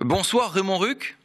Bonsoir Raymond Ruc.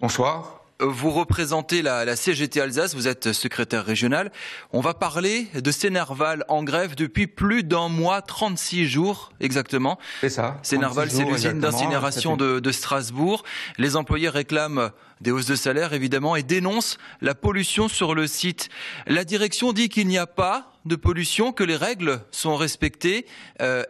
Bonsoir. Vous représentez la, CGT Alsace, vous êtes secrétaire régional. On va parler de Sénerval en grève depuis plus d'un mois, 36 jours exactement. C'est ça. Sénerval, c'est l'usine d'incinération de, de Strasbourg. Les employés réclament des hausses de salaire évidemment et dénoncent la pollution sur le site. La direction dit qu'il n'y a pas de pollution, que les règles sont respectées. Euh,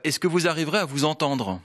est-ce que vous arriverez à vous entendre?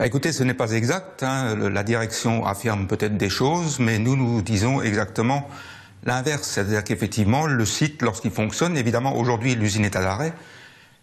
Bah, écoutez, ce n'est pas exact. Hein. La direction affirme peut-être des choses, mais nous, nous disons exactement l'inverse. C'est-à-dire qu'effectivement, le site, lorsqu'il fonctionne, évidemment, aujourd'hui, l'usine est à l'arrêt,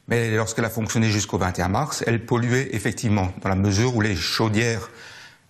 mais lorsqu'elle a fonctionné jusqu'au 21 mars, elle polluait effectivement, dans la mesure où les chaudières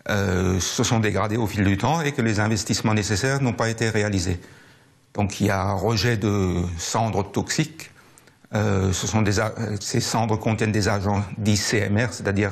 euh, se sont dégradées au fil du temps et que les investissements nécessaires n'ont pas été réalisés. Donc il y a rejet de cendres toxiques. Euh, ce sont des, ces cendres contiennent des agents dits CMR, c'est-à-dire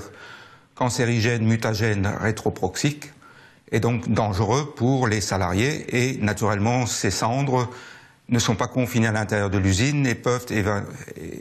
cancérigène, mutagène, rétroproxique, et donc dangereux pour les salariés. Et naturellement, ces cendres ne sont pas confinées à l'intérieur de l'usine et peuvent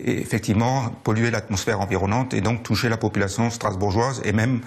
effectivement polluer l'atmosphère environnante et donc toucher la population strasbourgeoise et même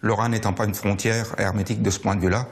le Rhin n'étant pas une frontière hermétique de ce point de vue-là,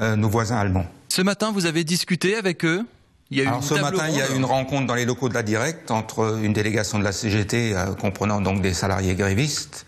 euh, nos voisins allemands. Ce matin, vous avez discuté avec eux il y a eu Alors, ce matin, il y a eu une rencontre dans les locaux de la Directe entre une délégation de la CGT euh, comprenant donc des salariés grévistes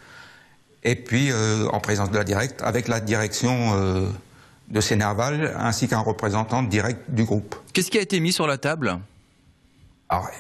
et puis euh, en présence de la directe, avec la direction euh, de Sénerval, ainsi qu'un représentant direct du groupe. Qu'est-ce qui a été mis sur la table? Alors,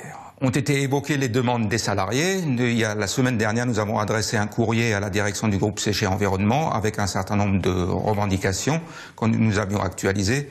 ont été évoquées les demandes des salariés. Il y a, la semaine dernière, nous avons adressé un courrier à la direction du groupe Séché Environnement avec un certain nombre de revendications que nous avions actualisées.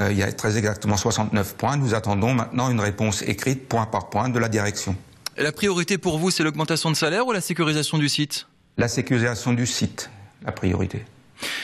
Euh, il y a très exactement 69 points. Nous attendons maintenant une réponse écrite point par point de la direction. Et la priorité pour vous, c'est l'augmentation de salaire ou la sécurisation du site? La sécurisation du site, la priorité.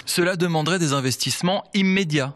Cela demanderait des investissements immédiats.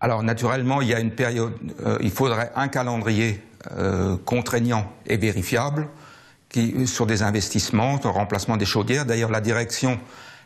Alors naturellement, il y a une période, euh, il faudrait un calendrier euh, contraignant et vérifiable qui, sur des investissements, de remplacement des chaudières. D'ailleurs, la direction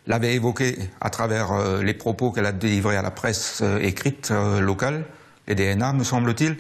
l'avait évoqué à travers euh, les propos qu'elle a délivrés à la presse écrite locale, les DNA, me semble-t-il,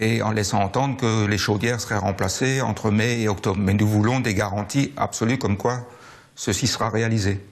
et en laissant entendre que les chaudières seraient remplacées entre mai et octobre. Mais nous voulons des garanties absolues comme quoi ceci sera réalisé.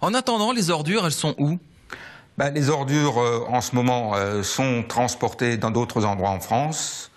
En attendant, les ordures, elles sont où? Ben, Les ordures, euh, en ce moment, euh, sont transportées dans d'autres endroits en France.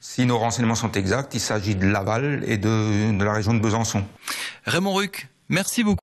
Si nos renseignements sont exacts, il s'agit de Laval et de, de la région de Besançon. Raymond Ruc, merci beaucoup.